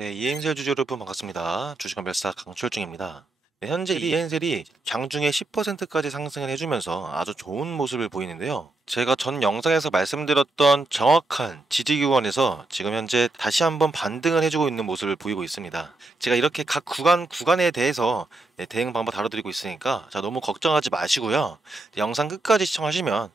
네, 이엔셀 주주 여러분 반갑습니다. 주식건별사 강철중입니다. 네, 현재 이엔셀이 장중에 10%까지 상승을 해주면서 아주 좋은 모습을 보이는데요. 제가 전 영상에서 말씀드렸던 정확한 지지기관에서 지금 현재 다시 한번 반등을 해주고 있는 모습을 보이고 있습니다. 제가 이렇게 각 구간 구간에 대해서 네, 대응 방법 다뤄드리고 있으니까 자 너무 걱정하지 마시고요. 영상 끝까지 시청하시면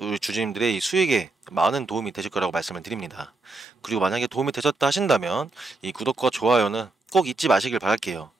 우리 주주님들의 이 수익에 많은 도움이 되실 거라고 말씀을 드립니다. 그리고 만약에 도움이 되셨다 하신다면 이 구독과 좋아요는 꼭 잊지 마시길 바랄게요.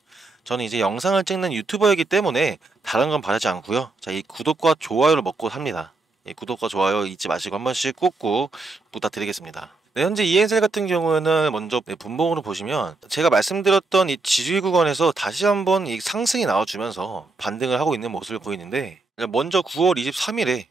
저는 이제 영상을 찍는 유튜버이기 때문에 다른 건 바라지 않고요. 자, 이 구독과 좋아요를 먹고 삽니다. 이 구독과 좋아요 잊지 마시고 한 번씩 꾹꾹 부탁드리겠습니다. 네, 현재 이엔셀 같은 경우에는 먼저 네, 분봉으로 보시면 제가 말씀드렸던 이 지지 구간에서 다시 한번 이 상승이 나와주면서 반등을 하고 있는 모습을 보이는데 먼저 9월 23일에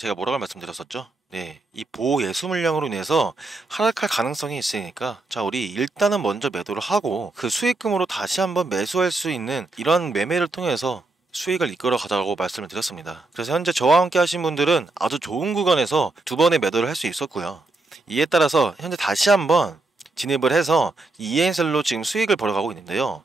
제가 뭐라고 말씀드렸었죠? 네, 이 보호 예수 물량으로 인해서 하락할 가능성이 있으니까 자 우리 일단은 먼저 매도를 하고 그 수익금으로 다시 한번 매수할 수 있는 이런 매매를 통해서 수익을 이끌어 가자고 말씀을 드렸습니다. 그래서 현재 저와 함께 하신 분들은 아주 좋은 구간에서 두 번의 매도를 할 수 있었고요. 이에 따라서 현재 다시 한번 진입을 해서 이엔셀로 지금 수익을 벌어가고 있는데요.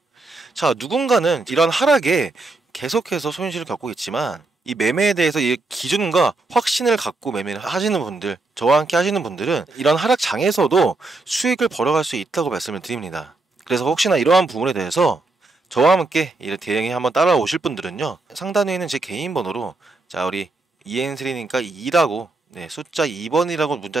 자 누군가는 이런 하락에 계속해서 손실을 겪고 있지만 이 매매에 대해서 이 기준과 확신을 갖고 매매를 하시는 분들, 저와 함께 하시는 분들은 이런 하락장에서도 수익을 벌어갈 수 있다고 말씀을 드립니다. 그래서 혹시나 이러한 부분에 대해서 저와 함께 이 대응에 한번 따라오실 분들은요. 상단에 있는 제 개인 번호로 자 우리 이엔스리니까 2라고 네, 숫자 2번이라고 문자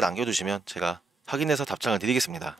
남겨주시면 제가 확인해서 답장을 드리겠습니다.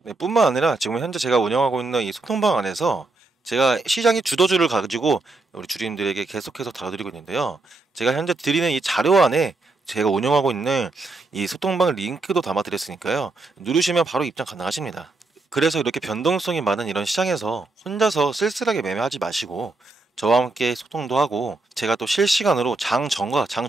네, 뿐만 아니라 지금 현재 제가 운영하고 있는 이 소통방 안에서 제가 시장의 주도주를 가지고 우리 주님들에게 계속해서 다뤄드리고 있는데요. 제가 현재 드리는 이 자료 안에 제가 운영하고 있는 이 소통방 링크도 담아드렸으니까요. 누르시면 바로 입장 가능하십니다. 그래서 이렇게 변동성이 많은 이런 시장에서 혼자서 쓸쓸하게 매매하지 마시고 저와 함께 소통도 하고 제가 또 실시간으로 장 전과 장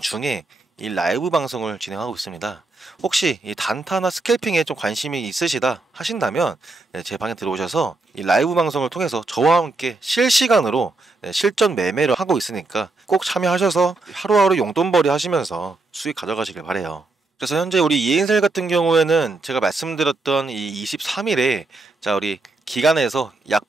중에 이 라이브 방송을 진행하고 있습니다. 혹시 이 단타나 스캘핑에 좀 관심이 있으시다 하신다면 네, 제 방에 들어오셔서 이 라이브 방송을 통해서 저와 함께 실시간으로 네, 실전 매매를 하고 있으니까 꼭 참여하셔서 하루하루 용돈벌이 하시면서 수익 가져가시길 바래요. 그래서 현재 우리 이인셀 같은 경우에는 제가 말씀드렸던 이 23일에 자 우리 기간에서 약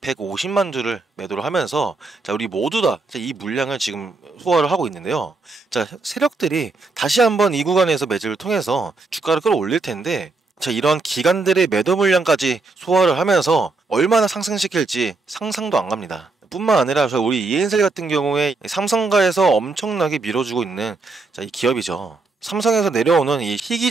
150만 주를 매도를 하면서 자 우리 모두 다 이 물량을 지금 소화를 하고 있는데요. 자 세력들이 다시 한번 이 구간에서 매집을 통해서 주가를 끌어올릴 텐데 자 이런 기관들의 매도 물량까지 소화를 하면서 얼마나 상승시킬지 상상도 안 갑니다. 뿐만 아니라 우리 이엔셀 같은 경우에 삼성가에서 엄청나게 밀어주고 있는 자, 이 기업이죠. 삼성에서 내려오는 이 희귀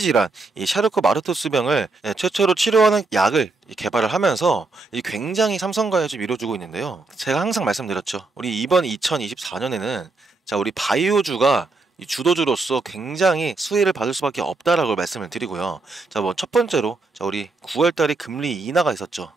질환, 이 샤르코 마르토스병을 예, 최초로 치료하는 약을 개발을 하면서 이 굉장히 삼성가에서 밀어주고 있는데요. 제가 항상 말씀드렸죠. 우리 이번 2024년에는 자 우리 바이오주가 주도주로서 굉장히 수혜를 받을 수밖에 없다라고 말씀을 드리고요. 자, 뭐 첫 번째로 자 우리 9월 달에 금리 인하가 있었죠.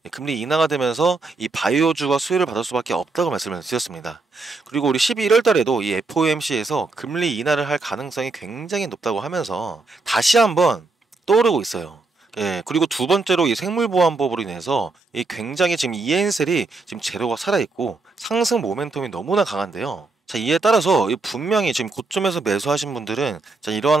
예, 금리 인하가 되면서 이 바이오주가 수혜를 받을 수밖에 없다고 말씀을 드렸습니다. 그리고 우리 11월 달에도 이 FOMC에서 금리 인하를 할 가능성이 굉장히 높다고 하면서 다시 한번 떠오르고 있어요. 예, 그리고 두 번째로 이 생물보안법으로 인해서 이 굉장히 지금 이엔셀이 지금 재료가 살아있고 상승 모멘텀이 너무나 강한데요. 자, 이에 따라서 분명히 지금 고점에서 매수하신 분들은 자, 이러한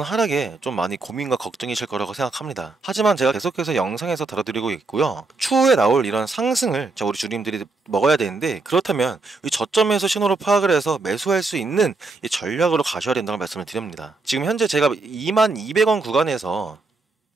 하락에 좀 많이 고민과 걱정이실 거라고 생각합니다. 하지만 제가 계속해서 영상에서 다뤄드리고 있고요. 추후에 나올 이런 상승을 자, 우리 주님들이 먹어야 되는데 그렇다면 이 저점에서 신호를 파악을 해서 매수할 수 있는 이 전략으로 가셔야 된다고 말씀을 드립니다. 지금 현재 제가 2만 200원 구간에서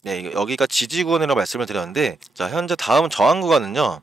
네, 여기가 지지 구간이라고 말씀을 드렸는데 자, 현재 다음 저항 구간은요.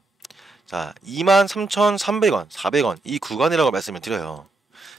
자, 23,300원, 400원 이 구간이라고 말씀을 드려요.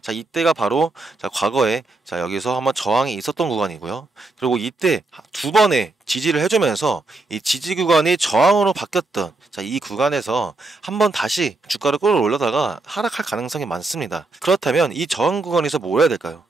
자 이때가 바로 자 과거에 자 여기서 한번 저항이 있었던 구간이고요. 그리고 이때 두 번의 지지를 해주면서 이 지지 구간이 저항으로 바뀌었던 자 이 구간에서 한번 다시 주가를 끌어올려다가 하락할 가능성이 많습니다. 그렇다면 이 저항 구간에서 뭐 해야 될까요?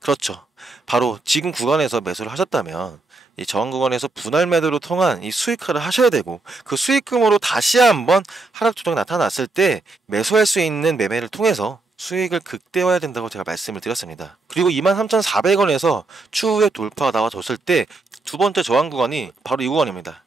그렇죠. 바로 지금 구간에서 매수를 하셨다면 이 저항 구간에서 분할 매도를 통한 이 수익화를 하셔야 되고 그 수익금으로 다시 한번 하락 조정이 나타났을 때 매수할 수 있는 매매를 통해서 수익을 극대화해야 된다고 제가 말씀을 드렸습니다. 그리고 23,400원에서 추후에 돌파가 나와줬을 때 두 번째 저항 구간이 바로 이 구간입니다.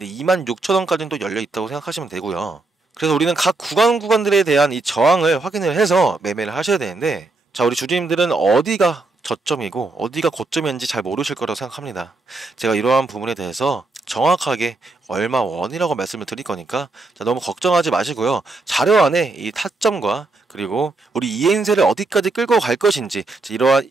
26,000원까지는 또 열려 있다고 생각하시면 되고요. 그래서 우리는 각 구간 구간들에 대한 이 저항을 확인을 해서 매매를 하셔야 되는데 자 우리 주주님들은 어디가 저점이고 어디가 고점인지 잘 모르실 거라고 생각합니다. 제가 이러한 부분에 대해서 정확하게 얼마 원이라고 말씀을 드릴 거니까 자, 너무 걱정하지 마시고요. 자료 안에 이 타점과 그리고 우리 이행세를 어디까지 끌고 갈 것인지 자, 이러한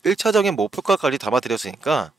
1차적인 목표가까지 담아드렸으니까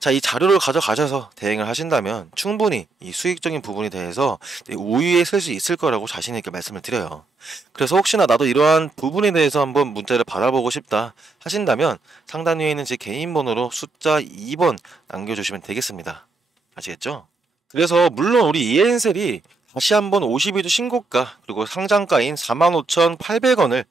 자, 이 자료를 가져가셔서 대행을 하신다면 충분히 이 수익적인 부분에 대해서 우위에 쓸수 있을 거라고 자신 있게 말씀을 드려요. 그래서 혹시나 나도 이러한 부분에 대해서 한번 문자를 받아보고 싶다 하신다면 상단 위에 있는 제 개인 번호로 숫자 2번 남겨주시면 되겠습니다. 아시겠죠? 그래서 물론 우리 이엔셀이 다시 한번 52주 신고가 그리고 상장가인 45,800원을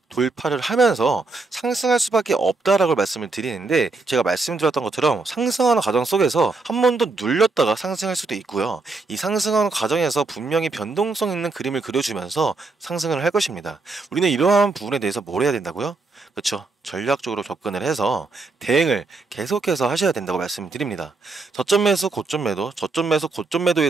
돌파를 하면서 상승할 수밖에 없다라고 말씀을 드리는데 제가 말씀드렸던 것처럼 상승하는 과정 속에서 한 번 더 눌렸다가 상승할 수도 있고요. 이 상승하는 과정에서 분명히 변동성 있는 그림을 그려주면서 상승을 할 것입니다. 우리는 이러한 부분에 대해서 뭘 해야 된다고요? 그렇죠. 전략적으로 접근을 해서 대응을 계속해서 하셔야 된다고 말씀드립니다. 저점 매수, 고점 매도, 저점 매수, 고점 매도에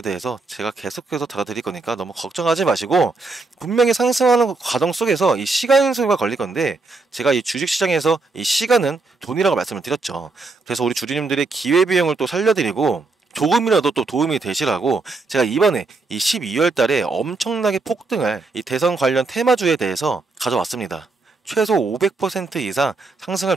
대해서 제가 계속해서 달아드릴 거니까 너무 걱정하지 마시고 분명히 상승하는 과정 속에서 이 시간 소요가 걸릴 건데 제가 이 주식시장에서 이 시간은 돈이라고 말씀을 드렸죠. 그래서 우리 주주님들의 기회비용을 또 살려드리고 조금이라도 또 도움이 되시라고 제가 이번에 이 12월 달에 엄청나게 폭등할 이 대선 관련 테마주에 대해서 가져왔습니다. 최소 500% 이상 상승할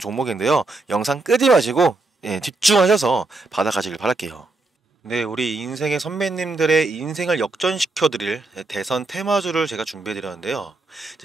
종목인데요. 영상 끄지 마시고 예, 집중하셔서 받아가시길 바랄게요. 네, 우리 인생의 선배님들의 인생을 역전시켜드릴 대선 테마주를 제가 준비해드렸는데요.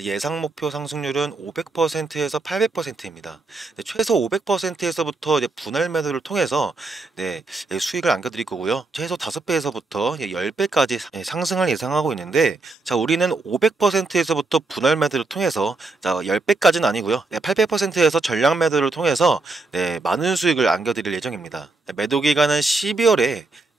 예상 목표 상승률은 500%에서 800%입니다. 최소 500%에서부터 분할 매도를 통해서 네, 수익을 안겨드릴 거고요. 최소 5배에서부터 10배까지 상승을 예상하고 있는데 자 우리는 500%에서부터 분할 매도를 통해서 자 10배까지는 아니고요. 800%에서 전량 매도를 통해서 네, 많은 수익을 안겨드릴 예정입니다. 매도 기간은 12월에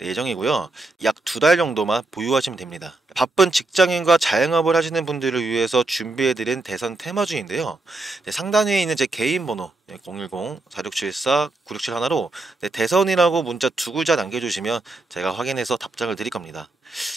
예정이고요. 약 두 달 정도만 보유하시면 됩니다. 바쁜 직장인과 자영업을 하시는 분들을 위해서 준비해드린 대선 테마주인데요. 네, 상단에 있는 제 개인 번호 010-4674-9671 하나로 네, 대선이라고 문자 두 글자 남겨주시면 제가 확인해서 답장을 드릴 겁니다.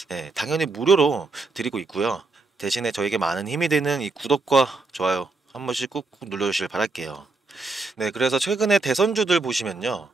네, 당연히 무료로 드리고 있고요. 대신에 저에게 많은 힘이 되는 이 구독과 좋아요 한 번씩 꾹 눌러주시길 바랄게요. 네, 그래서 최근에 대선주들 보시면요.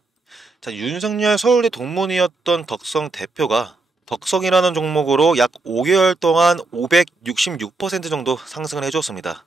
자, 윤석열 서울대 동문이었던 덕성 대표가 덕성이라는 종목으로 약 5개월 동안 566% 정도 상승을 해줬습니다.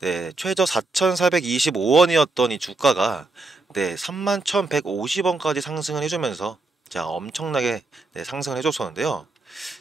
네, 최저 4,425원이었던 이 주가가 네, 31,150원까지 상승을 해주면서 자 엄청나게 네, 상승을 해줬었는데요.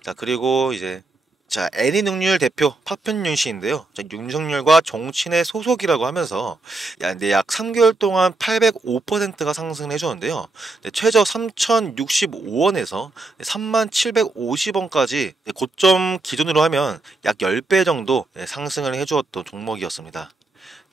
자 그리고 이제 자, 애니 능률 대표 파편윤 씨인데요. 자, 윤석열과 정친의 소속이라고 하면서 약 3개월 동안 805%가 상승해 줬는데요. 네, 최저 3,065원에서 3750원까지 고점 기준으로 하면 약 10배 정도 네, 상승을 해 주었던 종목이었습니다.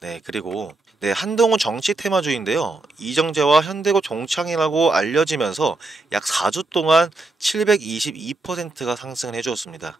네, 그리고 네, 한동훈 정치 테마주인데요. 이정재와 현대고 종창이라고 알려지면서 약 4주 동안 722%가 상승을 해주었습니다.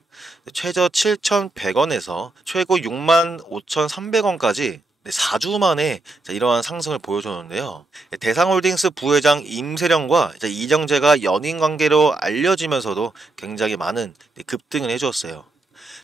최저 7,100원에서 최고 65,300원까지 4주 만에 이러한 상승을 보여줬는데요. 대상홀딩스 부회장 임세령과 이정재가 연인 관계로 알려지면서도 굉장히 많은 급등을 해주었어요.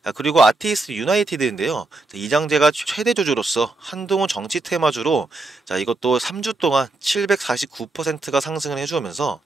자, 그리고 아티스트 유나이티드인데요. 이장재가 최대 주주로서 한동훈 정치 테마주로 자, 이것도 3주 동안 749%가 상승을 해주면서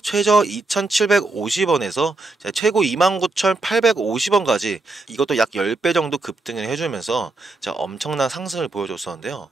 최저 2,750원에서 최고 29,850원까지 이것도 약 10배 정도 급등을 해주면서 자, 엄청난 상승을 보여줬었는데요.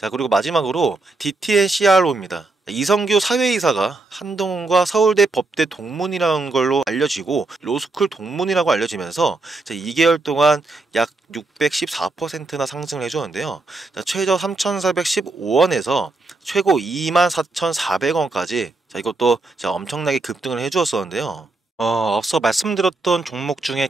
자, 그리고 마지막으로 DTN CRO입니다. 이성규 사회이사가 한동훈과 서울대 법대 동문이라는 걸로 알려지고 로스쿨 동문이라고 알려지면서 2개월 동안 약 614%나 상승을 해주는데요. 최저 3,415원에서 최고 24,400원까지 이것도 엄청나게 급등을 해주었었는데요. 어, 앞서 말씀드렸던 종목 중에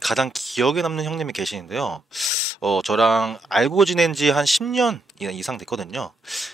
가장 기억에 남는 형님이 계시는데요. 어, 저랑 알고 지낸 지 한 10년 이상 됐거든요.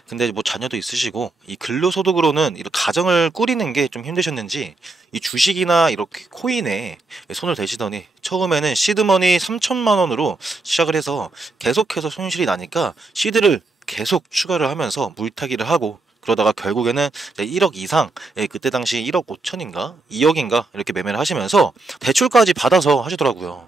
근데 뭐 자녀도 있으시고, 이 근로소득으로는 이렇게 가정을 꾸리는 게 좀 힘드셨는지, 이 주식이나 이렇게 코인에 손을 대시더니, 처음에는 시드머니 3천만 원으로 시작을 해서 계속해서 손실이 나니까 시드를 계속 추가를 하면서 물타기를 하고 그러다가 결국에는 1억 이상 예, 그때 당시 1억 5천인가 2억인가 이렇게 매매를 하시면서 대출까지 받아서 하시더라고요.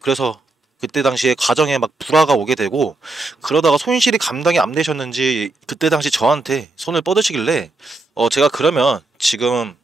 그래서 그때 당시에 가정에 막 불화가 오게 되고 그러다가 손실이 감당이 안 되셨는지 그때 당시 저한테 손을 뻗으시길래 어 제가 그러면 지금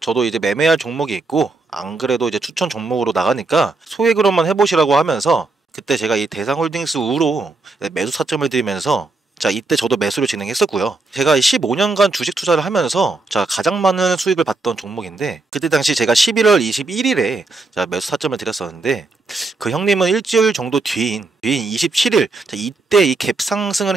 저도 이제 매매할 종목이 있고 안 그래도 이제 추천 종목으로 나가니까 소액으로만 해보시라고 하면서 그때 제가 이 대상홀딩스 우로 매수 타점을 드리면서 자 이때 저도 매수를 진행했었고요. 제가 15년간 주식 투자를 하면서 자 가장 많은 수익을 봤던 종목인데 그때 당시 제가 11월 21일에 자 매수 타점을 드렸었는데 그 형님은 일주일 정도 뒤인 뒤인 27일 자, 이때 이 갭 상승을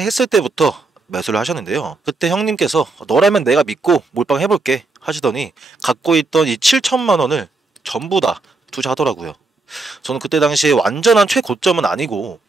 했을 때부터 매수를 하셨는데요. 그때 형님께서 너라면 내가 믿고 몰빵 해볼게 하시더니 갖고 있던 이 7천만 원을 전부 다 투자하더라고요. 저는 그때 당시에 완전한 최고점은 아니고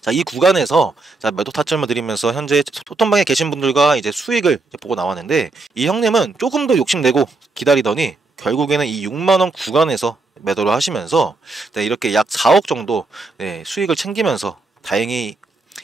자, 이 구간에서 자, 매도 타점을 드리면서 현재 소통방에 계신 분들과 이제 수익을 이제 보고 나왔는데 이 형님은 조금 더 욕심내고 기다리더니 결국에는 이 6만 원 구간에서 매도를 하시면서 네, 이렇게 약 4억 정도 네, 수익을 챙기면서 다행히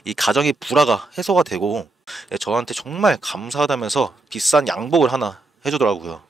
이 가정의 불화가 해소가 되고 네, 저한테 정말 감사하다면서 비싼 양복을 하나 해주더라고요.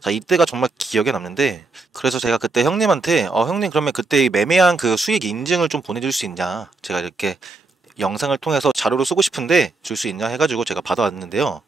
자 이때가 정말 기억에 남는데 그래서 제가 그때 형님한테 어 형님 그러면 그때 이 매매한 그 수익 인증을 좀 보내줄 수 있냐? 제가 이렇게 영상을 통해서 자료로 쓰고 싶은데 줄 수 있냐? 해가지고 제가 받아왔는데요.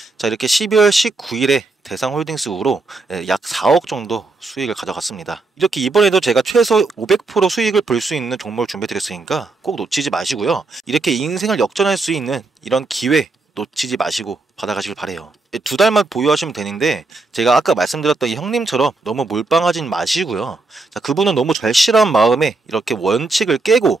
자 이렇게 12월 19일에 대상홀딩스으로 예, 약 4억 정도 수익을 가져갔습니다. 이렇게 이번에도 제가 최소 500% 수익을 볼 수 있는 종목을 준비해 드렸으니까 꼭 놓치지 마시고요. 이렇게 인생을 역전할 수 있는 이런 기회 놓치지 마시고 받아가시길 바래요. 두 달만 보유하시면 되는데 제가 아까 말씀드렸던 이 형님처럼 너무 몰빵하진 마시고요. 자, 그분은 너무 절실한 마음에 이렇게 원칙을 깨고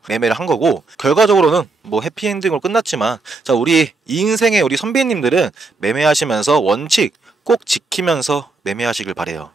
매매를 한 거고 결과적으로는 뭐 해피엔딩으로 끝났지만 자 우리 이 인생의 우리 선배님들은 매매하시면서 원칙 꼭 지키면서 매매하시길 바래요.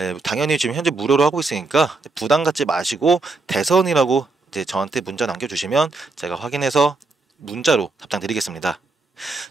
예, 당연히 지금 현재 무료로 하고 있으니까 부담 갖지 마시고 대선이라고 이제 저한테 문자 남겨주시면 제가 확인해서 문자로 답장 드리겠습니다.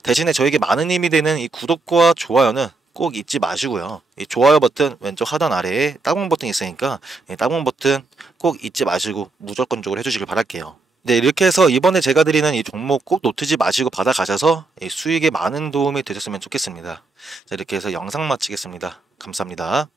대신에 저에게 많은 힘이 되는 이 구독과 좋아요는 꼭 잊지 마시고요. 이 좋아요 버튼 왼쪽 하단 아래에 따봉 버튼이 있으니까 이 따봉 버튼 꼭 잊지 마시고 무조건적으로 해주시길 바랄게요. 네 이렇게 해서 이번에 제가 드리는 이 종목 꼭 놓치지 마시고 받아가셔서 이 수익에 많은 도움이 되셨으면 좋겠습니다. 자 이렇게 해서 영상 마치겠습니다. 감사합니다.